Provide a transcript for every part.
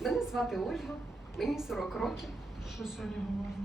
Мене звати Ольга, мені 40 років. Що сьогодні говоримо?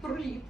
Про рід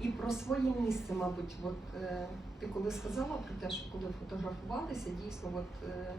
і про своє місце, мабуть. От е, ти коли сказала про те, що коли фотографувалися, дійсно, от е,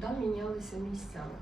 да, мінялися місцями.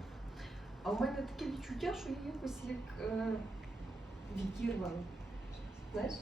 А в мене таке відчуття, що я якось як е, відірвана. Знаєш?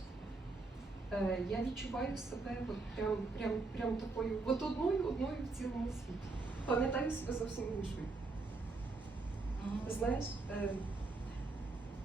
Е, я відчуваю себе от прям, прям, прям такою, от одною, одною в цілому світі. Пам'ятаю себе зовсім іншою. Знаєш, е,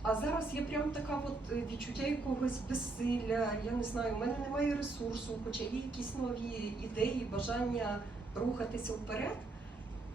а зараз є прям така от е, відчуття якогось безсилля. Я не знаю, у мене немає ресурсу, хоча є якісь нові ідеї, бажання рухатися вперед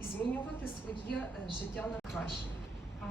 і змінювати своє е, життя на краще. А,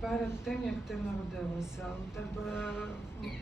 перед тим як ти народилася, у тебе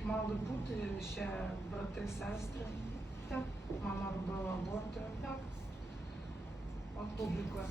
мали бути ще брати, сестри. Так. Мама робила аборти. Так. От публіка.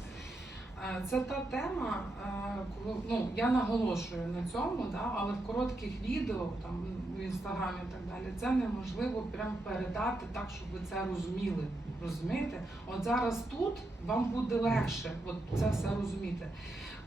Е, Це та тема, е, коли ну я наголошую на цьому, да, але в коротких відео там в інстаграмі і так далі, це неможливо прям передати так, щоб ви це розуміли. Розумієте? От зараз тут вам буде легше, от це все розуміти.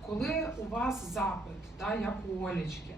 Коли у вас запит, да, як у Олічки,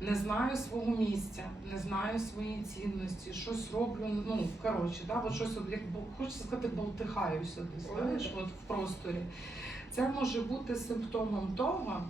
не знаю свого місця, не знаю свої цінності, щось роблю, ну коротше, да, от щось от, як хочеться сказати, болтихаюся десь, знаєш, от в просторі. Це може бути симптомом того,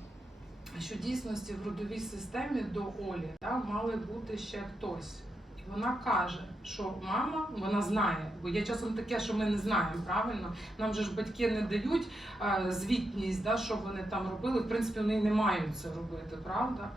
що дійсності в родовій системі до Олі да, мали бути ще хтось. І вона каже, що мама, вона знає, бо є часом таке, що ми не знаємо, правильно? Нам же ж батьки не дають а, звітність, да, що вони там робили. В принципі, вони не мають це робити, правда?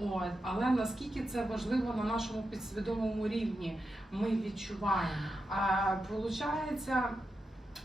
От, але наскільки це важливо на нашому підсвідомому рівні, ми відчуваємо. А, получається,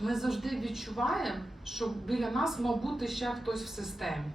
ми завжди відчуваємо, що біля нас мав бути ще хтось в системі.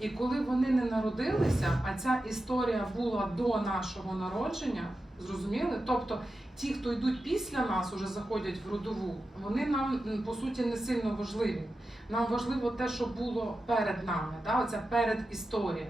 І коли вони не народилися, а ця історія була до нашого народження, зрозуміли? Тобто ті, хто йдуть після нас, уже заходять в родову, вони нам по суті не сильно важливі. Нам важливо те, що було перед нами, да? оця передісторія.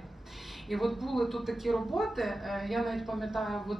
І от були тут такі роботи. е, Я навіть пам'ятаю, от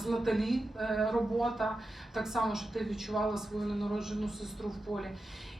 з Наталі е, робота, так само, що ти відчувала свою ненароджену сестру в полі.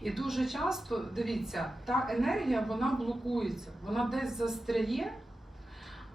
І дуже часто дивіться, та енергія вона блокується, вона десь застряє,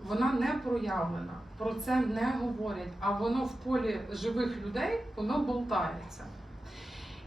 вона не проявлена, про це не говорять, а воно в полі живих людей воно болтається.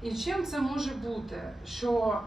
І чим це може бути? Що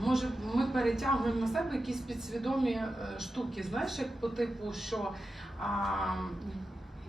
може ми перетягуємо на себе якісь підсвідомі е, штуки, знаєш, як по типу, що а,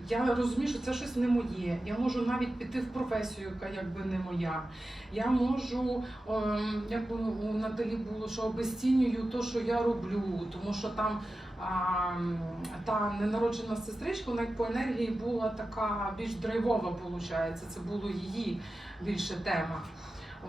я розумію, що це щось не моє. Я можу навіть піти в професію, яка якби не моя. Я можу, ем, як у у Наталі було, що обесцінюю те, що я роблю, тому що там а, та ненароджена сестричка, вона по енергії була така більш драйвова, виходить. Це було її більше тема.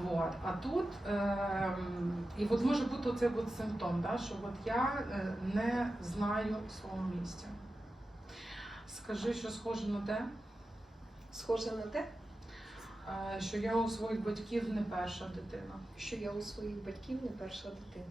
Вот. А тут ем, і от може бути оцей от симптом, да, що от я е, не знаю свого місця. Скажи, що схоже на те, Схоже на те, е, що я у своїх батьків не перша дитина. що я у своїх батьків не перша дитина.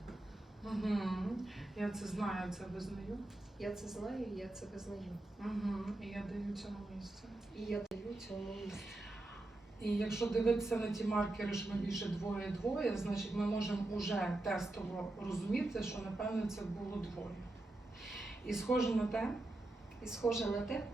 Угу. Я це знаю, це визнаю. Я це знаю, я це визнаю. Угу. І я даю цьому місце. І я даю цьому місце. І якщо дивитися на ті маркери, що ми більше двоє-двоє, значить ми можемо уже тестово розуміти, що напевно це було двоє. І схоже на те, І схоже на те,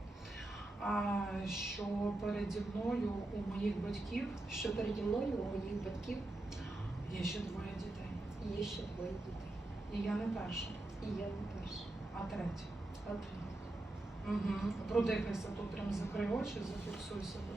що переді мною у моїх батьків що переді мною у моїх батьків є ще двоє дітей. є ще двоє дітей. І я не перша, І я не перша, а третя. а ти. Угу. Продихайся тут, прям закрий очі, зафіксуй себе.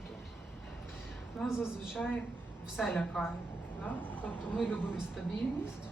Нас зазвичай все лякає. Да? Тобто ми любимо стабільність,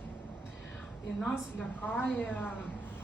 і нас лякає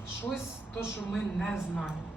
щось, то, що ми не знаємо.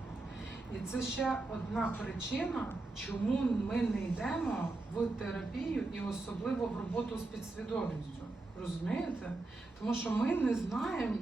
І це ще одна причина, чому ми не йдемо в терапію і особливо в роботу з підсвідомістю. Розумієте? Тому що ми не знаємо,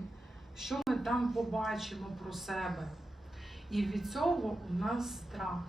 що ми там побачимо про себе. І від цього у нас страх.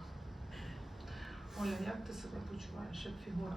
Оля, як ти себе почуваєш як фігура?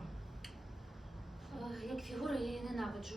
Е, Як фігура я її ненавиджу.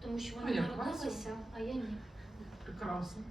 Тому що вона народилася, а я ні. Прекрасно.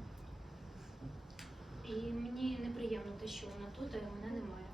І мені неприємно те, що вона тут, а мене немає.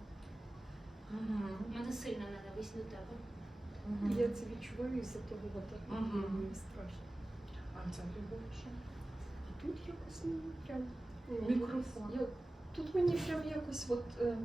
Угу. У мене сильна ненависть до тебе. Мгм. Я це відчуваю із-за того, от так Мгм. мені страшно. А це фігура що? А тут якось ну, прям ну, Мікрофон. Я, тут мені прям якось от. Е,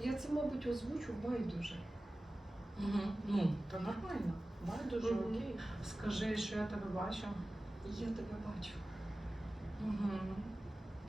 я це, мабуть, озвучу байдуже. Угу. Ну, то нормально. Байдуже, угу. окей. Скажи, що я тебе бачу. Я тебе бачу. Угу.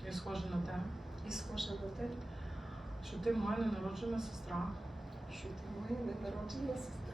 І схоже на те, І схоже на те, що ти моя ненароджена сестра. що ти моя ненароджена сестра.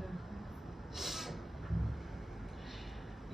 Дихай.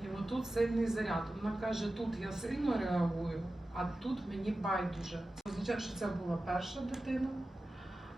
І отут сильний заряд. Вона каже, тут я сильно реагую, а тут мені байдуже. Це означає, що це була перша дитина,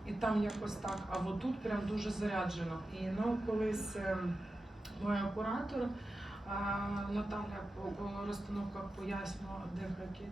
і там якось так, а отут прям дуже заряджено. І нам колись е, моя куратор Наталя по, розстановках пояснювала, дихай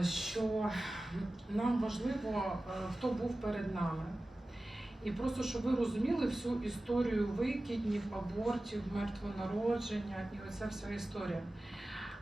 е, що нам важливо, е, хто був перед нами. І просто щоб ви розуміли всю історію викиднів, абортів, мертвонародження і оця вся історія.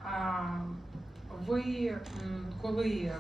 А, Ви коли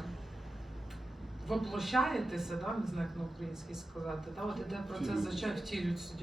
воплощаєтеся, да, не знаю, як на українській сказати, да, от іде процес зачай втілюється,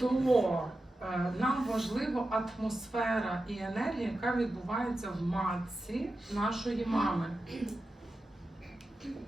то е, нам важлива атмосфера і енергія, яка відбувається в матці нашої мами.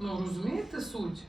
Ну, розумієте суть?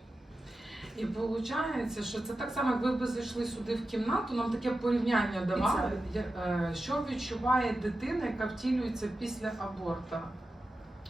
І виходить, що це так само, як ви зайшли сюди в кімнату, нам таке порівняння давали, е, що відчуває дитина, яка втілюється після аборта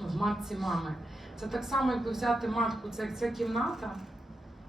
в матці мами. Це так само, якби взяти матку, це як ця кімната,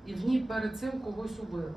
і в ній перед цим когось убили.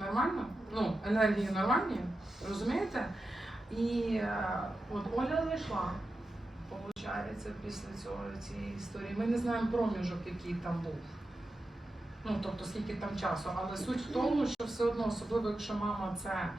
Нормально? Ну, енергії нормальні, розумієте? І е, от Оля зайшла, виходить, після цього цієї історії. Ми не знаємо проміжок, який там був. Ну, тобто, скільки там часу. Але суть в тому, що все одно, особливо, якщо мама це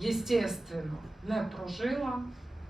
єстественно не прожила,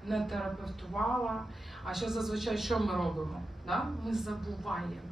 не терапевтувала. А ще зазвичай що ми робимо? Да? Ми забуваємо.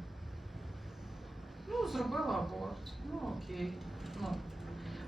Ну, зробила аборт. Ну окей. Ну,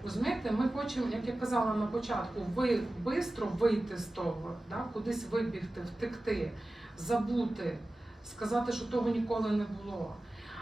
Розумієте, ми хочемо, як я казала на початку, ви швидко вийти з того, да? кудись вибігти, втекти, забути, сказати, що того ніколи не було.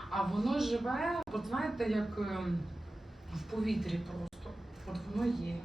А воно живе, от знаєте, як ем, в повітрі просто. От воно є.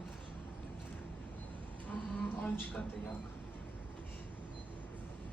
Угу. Олечка, ти як?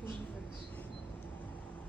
Уже.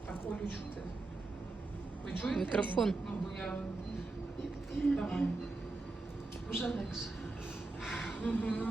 Так, Олю чути? Ви чуєте? Мікрофон. Ну, бо я... Давай. Уже легше. Угу.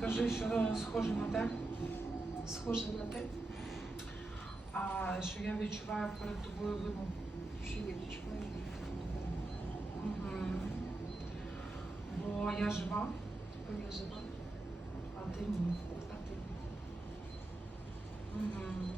Кажи, що схоже на те, Схоже на те, а, що я відчуваю перед тобою вину. що я відчуваю. Угу. Бо я жива, Бо я жива, а ти ні. а ти. Угу.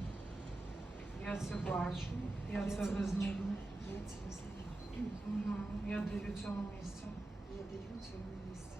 Я це бачу, я, Я це визнаю. Я це знаю. Угу. Я даю цьому місця. Я даю цьому місце.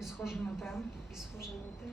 І схоже на те, І схоже на те,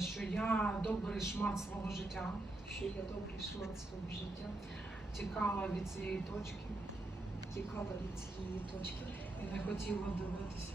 що я добрий шмат свого життя що я добрий шмат свого життя тікала від цієї точки тікала від цієї точки і не хотіла дивитися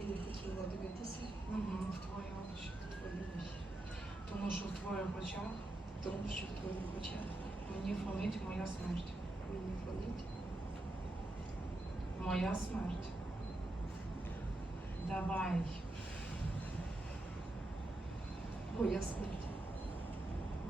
і не хотіла дивитися угу. в твої очі. в твої очі. Тому що в твоїх очах Тому що в твоїх очах мені фонить моя смерть. мені фонить Моя смерть. Давай. моя смерть.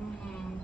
Угу.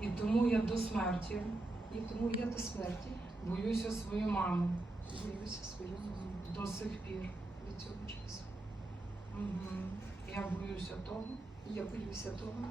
І тому я до смерті І тому я до смерті боюся свою маму боюся свою маму до сих пір. до цього часу. Угу. Я боюся того, я боюся того,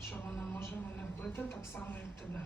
що вона може мене вбити так само, як тебе.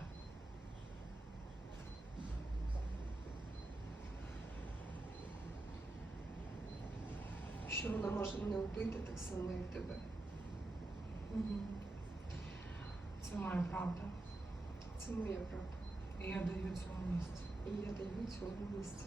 Що вона може мене вбити так само, як тебе. Угу. Це моя правда. Це моя правда. І я даю цьому місце. І я даю цьому місце.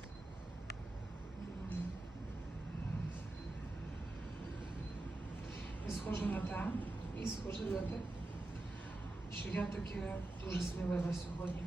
Мгм. І схоже на те, І схоже на те, що я таки дуже смілива сьогодні.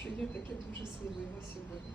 що я таке дуже смілива сьогодні.